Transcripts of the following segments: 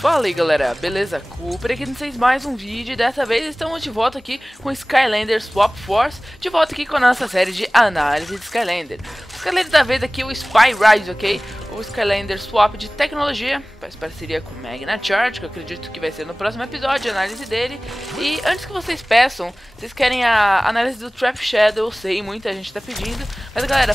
Fala aí galera, beleza? Cooper aqui vocês mais um vídeo e dessa vez estamos de volta aqui com Skylander Swap Force De volta aqui com a nossa série de análise de Skylander Skylander da vez aqui é o Spy Rise, ok? O Skylander Swap de tecnologia, faz parceria com Magna Charge, que eu acredito que vai ser no próximo episódio, a análise dele. E antes que vocês peçam, vocês querem a análise do Trap Shadow, eu sei, muita gente tá pedindo. Mas galera,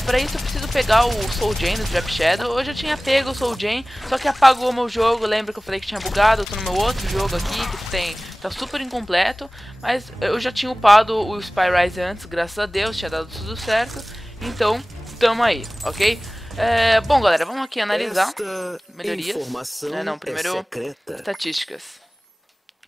para isso eu preciso pegar o Soul Jane do Trap Shadow. Hoje eu tinha pego o Soul Jane, só que apagou o meu jogo, lembra que eu falei que tinha bugado, eu tô no meu outro jogo aqui que tem tá super incompleto, mas eu já tinha upado o Spyrise antes, graças a Deus, tinha dado tudo certo, então tamo aí, ok? É, bom galera, vamos aqui analisar Esta melhorias, informação é, não, é primeiro secreta. estatísticas.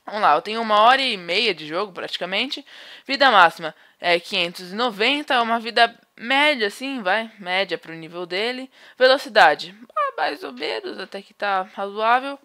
Vamos lá, eu tenho uma hora e meia de jogo praticamente, vida máxima é 590, uma vida média assim, vai, média pro nível dele, velocidade, ah, mais ou menos, até que tá razoável,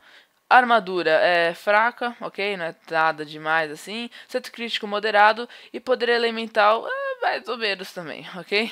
Armadura é fraca, ok? Não é nada demais assim. Centro crítico moderado. E poder elemental é mais ou menos também, ok?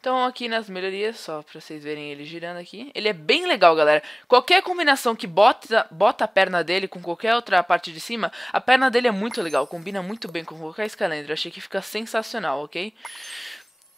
Então aqui nas melhorias, só pra vocês verem ele girando aqui. Ele é bem legal, galera. Qualquer combinação que bota, bota a perna dele com qualquer outra parte de cima, a perna dele é muito legal. Combina muito bem com qualquer escalendro. Achei que fica sensacional, ok?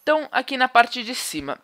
Então aqui na parte de cima.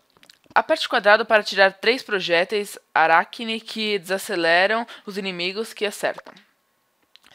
Aperte quadrado para tirar três projéteis aracne que desaceleram os inimigos que acertam.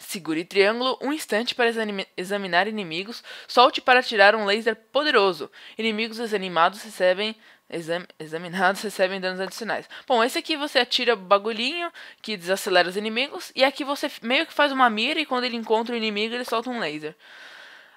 Segure triângulo um instante para examinar inimigos. Solte para tirar um laser poderoso. Inimigos desanimados recebem exam examinados recebem danos adicionais. Bom, esse aqui você atira bagulhinho que desacelera os inimigos. E aqui você meio que faz uma mira e quando ele encontra o inimigo ele solta um laser.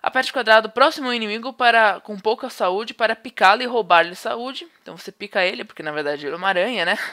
Aperte quadrado próximo ao inimigo para, com pouca saúde para picá-lo e roubar-lhe saúde. Então você pica ele, porque na verdade ele é uma aranha, né?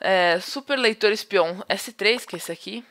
É, super leitor espião S3, que é esse aqui,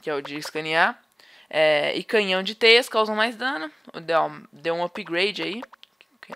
que é o de escanear. É, e canhão de teias causam mais dano. Deu, deu um upgrade aí.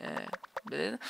É, beleza?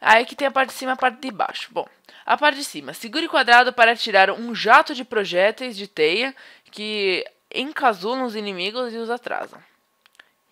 Aí que tem a parte de cima e a parte de baixo. Bom, a parte de cima. Segure quadrado para tirar um jato de projéteis de teia que encasulam os inimigos e os atrasam.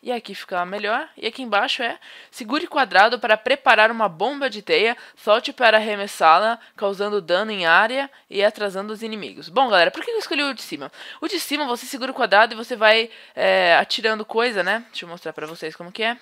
E aqui fica melhor. E aqui embaixo é segure quadrado para preparar uma bomba de teia, solte para arremessá-la, causando dano em área e atrasando os inimigos. Bom, galera, por que eu escolhi o de cima? O de cima você segura o quadrado e você vai é, atirando coisa, né? Deixa eu mostrar pra vocês como que é.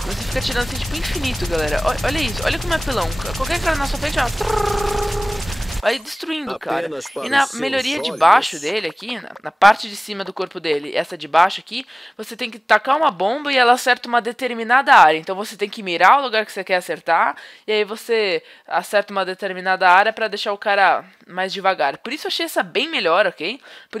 Você fica atirando assim, tipo, infinito, galera. Olha isso, olha como é pelão. Qualquer cara na sua frente, ó vai destruindo, cara. E na melhoria de baixo dele aqui, na, na, parte de cima do corpo dele, essa de baixo aqui, você tem que tacar uma bomba e ela acerta uma determinada área. Então você tem que mirar o lugar que você quer acertar e aí você acerta uma determinada área para deixar o cara mais devagar. Por isso eu achei essa bem melhor, ok? Por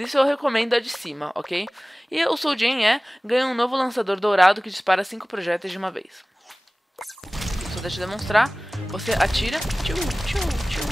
isso eu recomendo a de cima, ok? E o Soul Jane é, ganha um novo lançador dourado que dispara 5 projéteis de uma vez. Só deixa eu demonstrar. Você atira, tchu, tchu, tchu,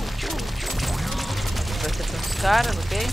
vai acertando os caras, ok?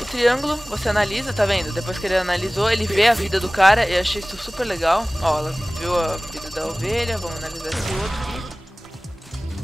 O triângulo, você analisa, tá vendo? Depois que ele analisou, ele vê a vida do cara e achei isso super legal. Ó, ela viu a vida da ovelha, vamos analisar esse outro aqui.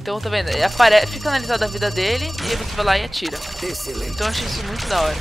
Então, tá vendo? Apare... Fica analisada a vida dele e aí você vai lá e atira. Excelente. Então eu achei isso muito da hora.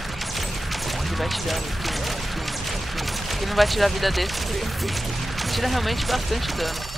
Ele vai tirando. Ele não vai tirar a vida desse. Tira realmente bastante dano.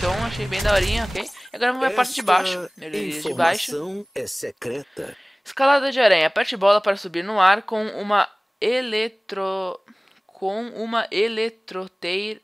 Então achei bem daorinha, ok? Agora vamos ver a parte de baixo. Melhorias de baixo. é secreta. Escalada de aranha. Aperte bola para subir no ar com uma eletro... Com uma eletroteira...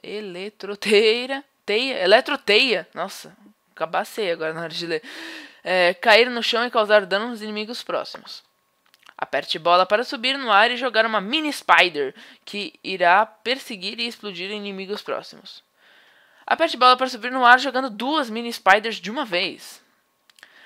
Eletroteira... Teia? Eletroteia. Nossa, acabacei agora na hora de ler. É, cair no chão e causar dano nos inimigos próximos. Aperte bola para subir no ar e jogar uma mini spider, que irá perseguir e explodir inimigos próximos. Aperte bola para subir no ar jogando duas mini spiders de uma vez.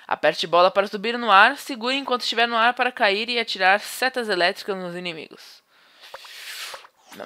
Aperte bola para subir no ar, segure enquanto estiver no ar para cair e atirar setas elétricas nos inimigos.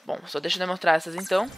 Bom, só deixa eu demonstrar essas então.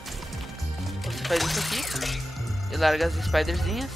Você faz isso aqui e larga as spiderzinhas.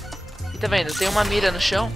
E tá vendo? Tem uma mira no chão.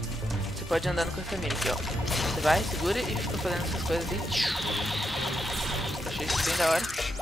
Você pode ir andando com essa mira aqui, ó. Você vai, segura e fica fazendo essas coisas aí. Achei isso bem da hora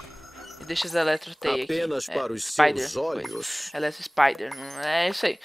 deixa as Electro Tail Apenas aqui. para é, os Spider, seus olhos. Electro Spider, é isso aí.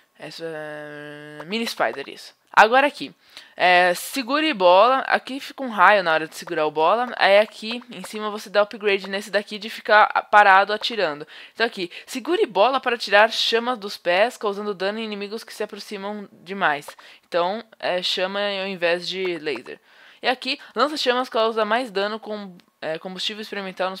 Essa, é, mini Spider, isso. Agora aqui. É, segure bola. Aqui fica um raio na hora de segurar o bola. Aí aqui em cima você dá upgrade nesse daqui de ficar parado atirando. Então aqui, segure bola para tirar chama dos pés, causando dano em inimigos que se aproximam demais. Então é chama ao invés de laser. E aqui, lança-chamas causa mais dano com é, combustível experimental nos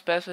pés.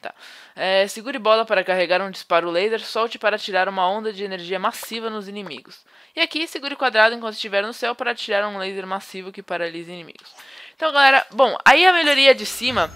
Tá. É, segure bola para carregar um disparo laser. Solte para tirar uma onda de energia massiva nos inimigos. E aqui, segure quadrado enquanto estiver no céu para tirar um laser massivo que paralisa inimigos. Então, galera, bom, aí a melhoria de cima,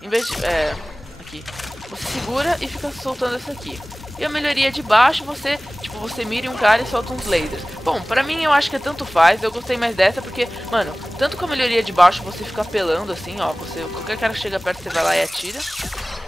em vez de. É, aqui. Você segura e fica soltando essa aqui. E a melhoria de baixo, você, você mira um cara e solta uns lasers. Bom, pra mim eu acho que é tanto faz, eu gostei mais dessa porque, mano, tanto com a melhoria de baixo você fica apelando assim, ó, você, qualquer cara que chega perto você vai lá e atira.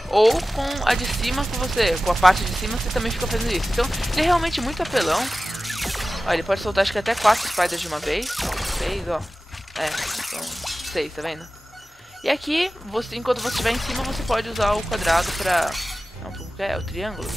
Ou com a de cima que você, com a parte de cima você também fica fazendo isso. Então, ele é realmente muito apelão. Ó, ele pode soltar acho que até quatro spiders de uma vez. Ó, seis, ó. É, então, seis, tá vendo? E aqui, você, enquanto você estiver em cima, você pode usar o quadrado pra... Não, o que é? O triângulo?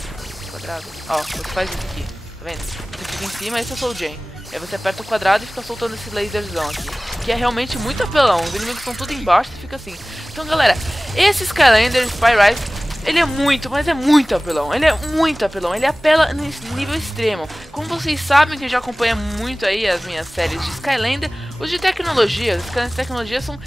quadrado. Ó, você faz isso aqui, tá vendo? Você fica em cima, esse sou o Jane. Aí você aperta o quadrado e fica soltando esse laserzão aqui. Que é realmente muito apelão. Os inimigos estão tudo embaixo e fica assim. Então, galera, esse Skylander Spy Rise, ele é muito, mas é muito apelão. Ele é muito apelão. Ele apela nesse nível extremo. Como vocês sabem que já acompanha muito aí as minhas séries de Skylander, os de tecnologia, os canais de tecnologia são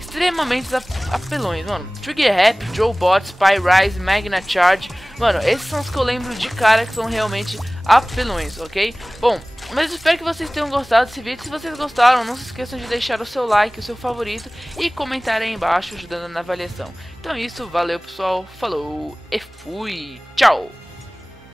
extremamente apelões, mano. Trigger Rap, Joe Bot, Spy Rise, Magna Charge. Mano, esses são os que eu lembro de cara que são realmente apelões, ok? Bom, mas espero que vocês tenham gostado desse vídeo. Se vocês gostaram, não se esqueçam de deixar o seu like, o seu favorito e comentar aí embaixo ajudando na avaliação. Então é isso, valeu pessoal, falou e fui, tchau!